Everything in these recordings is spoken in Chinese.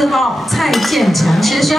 四号蔡建强先生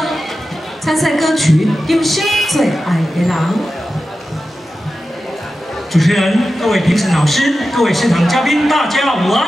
参赛歌曲《用心最爱的人》。主持人、各位评审老师、各位现场嘉宾，大家午安。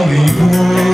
温柔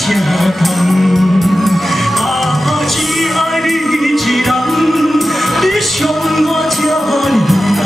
这痛。啊，只爱你一人，你伤我这呢重，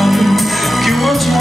叫我怎样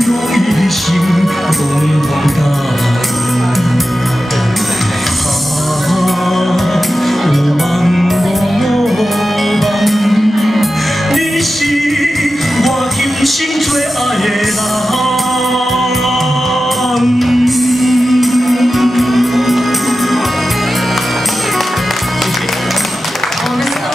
用一生拢忘啊，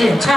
也唱。